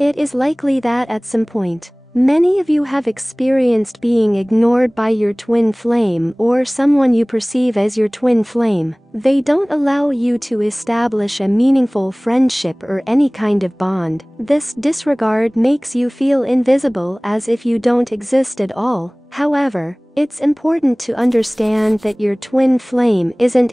It is likely that at some point, Many of you have experienced being ignored by your twin flame or someone you perceive as your twin flame. They don't allow you to establish a meaningful friendship or any kind of bond. This disregard makes you feel invisible as if you don't exist at all. However, it's important to understand that your twin flame isn't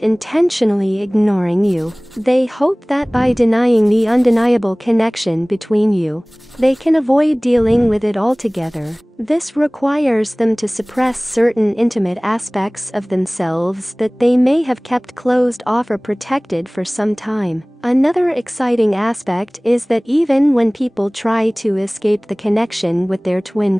intentionally ignoring you. They hope that by denying the undeniable connection between you, they can avoid dealing with it altogether. This requires them to suppress certain intimate aspects of themselves that they may have kept closed off or protected for some time. Another exciting aspect is that even when people try to escape the connection with their twin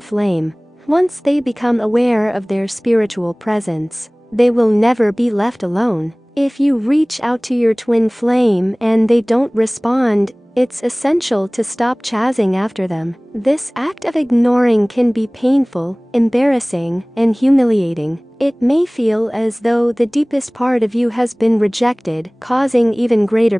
flame, once they become aware of their spiritual presence, they will never be left alone. If you reach out to your twin flame and they don't respond, it's essential to stop chasing after them. This act of ignoring can be painful, embarrassing, and humiliating. It may feel as though the deepest part of you has been rejected, causing even greater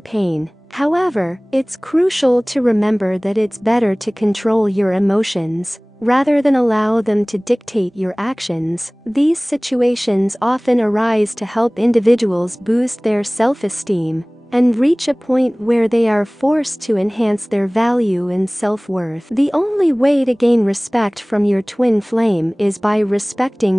pain. However, it's crucial to remember that it's better to control your emotions rather than allow them to dictate your actions. These situations often arise to help individuals boost their self-esteem and reach a point where they are forced to enhance their value and self-worth. The only way to gain respect from your twin flame is by respecting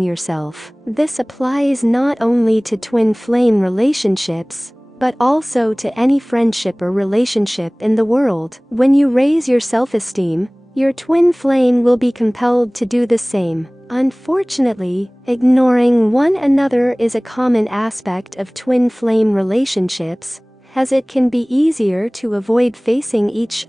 yourself. This applies not only to twin flame relationships, but also to any friendship or relationship in the world. When you raise your self-esteem, your twin flame will be compelled to do the same. Unfortunately, ignoring one another is a common aspect of twin flame relationships, as it can be easier to avoid facing each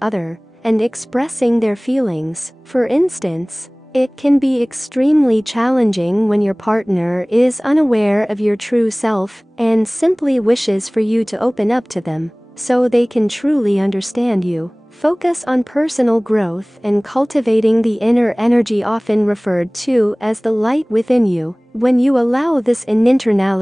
other and expressing their feelings. For instance, it can be extremely challenging when your partner is unaware of your true self and simply wishes for you to open up to them so they can truly understand you. Focus on personal growth and cultivating the inner energy often referred to as the light within you. When you allow this internal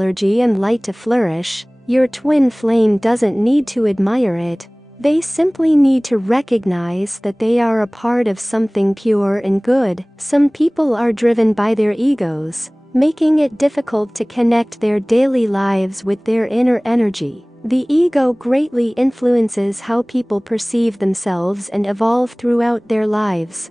energy and light to flourish, your twin flame doesn't need to admire it. They simply need to recognize that they are a part of something pure and good. Some people are driven by their egos, making it difficult to connect their daily lives with their inner energy. The ego greatly influences how people perceive themselves and evolve throughout their lives.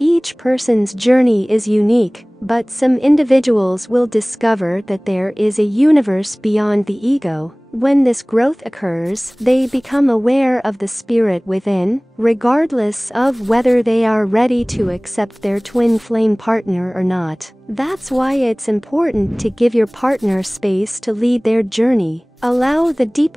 Each person's journey is unique, but some individuals will discover that there is a universe beyond the ego. When this growth occurs, they become aware of the spirit within, regardless of whether they are ready to accept their twin flame partner or not. That's why it's important to give your partner space to lead their journey. Allow the deep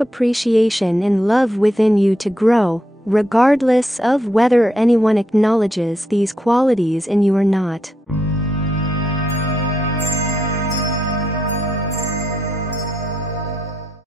appreciation and love within you to grow, regardless of whether anyone acknowledges these qualities in you or not.